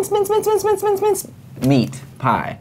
mince, mince, mince, mince, mince, mince, mince. Meat pie.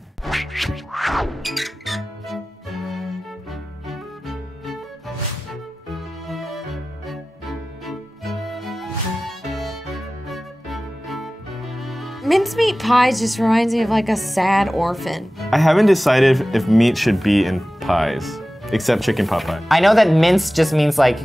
Mincemeat pies just reminds me of like a sad orphan. I haven't decided if meat should be in pies, except chicken pot pie. I know that mince just means like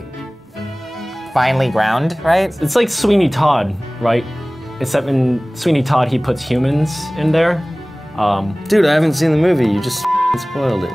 finely ground, right? It's like Sweeney Todd, right? Except in Sweeney Todd, he puts humans in there. Um, Dude, I haven't seen the movie. You just spoiled it.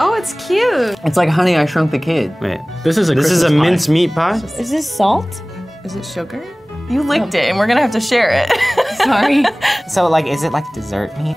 Oh, it's cute. It's like Honey, I Shrunk the Kid. Wait, this is a this is a Christmas pie. mince meat pie? Is this salt? Is it sugar? You licked it, and we're gonna have to share it. Sorry. So like, is it like dessert meat?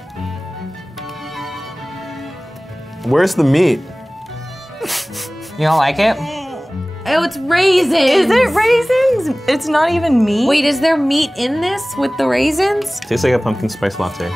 Where's the meat? You don't like it? Oh, it's raisins. Is it raisins? It's not even meat. Wait, is there meat in this with the raisins? Tastes like a pumpkin spice latte.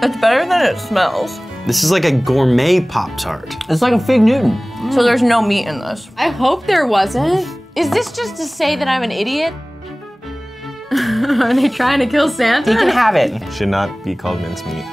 It's better than it smells. This is like a gourmet Pop Tart. It's like a fig Newton. So there's no meat in this. I hope there wasn't. Is this just to say that I'm an idiot? Are they trying to kill Santa? You can have it. Should not be called mincemeat.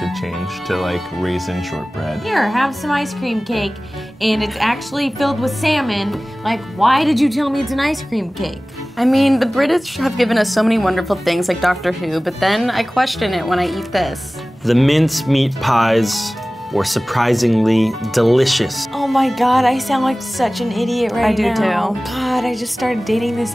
Should change to like raisin shortbread. Here, have some ice cream cake, and it's actually filled with salmon. Like, why did you tell me it's an ice cream cake? I mean, the British have given us so many wonderful things like Doctor Who, but then I question it when I eat this. The mince meat pies were surprisingly delicious. Oh my god, I sound like such an idiot right now. I do now. too. God, I just started dating this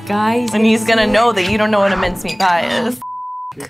guy. And he's gonna know that you don't know what a mincemeat pie is.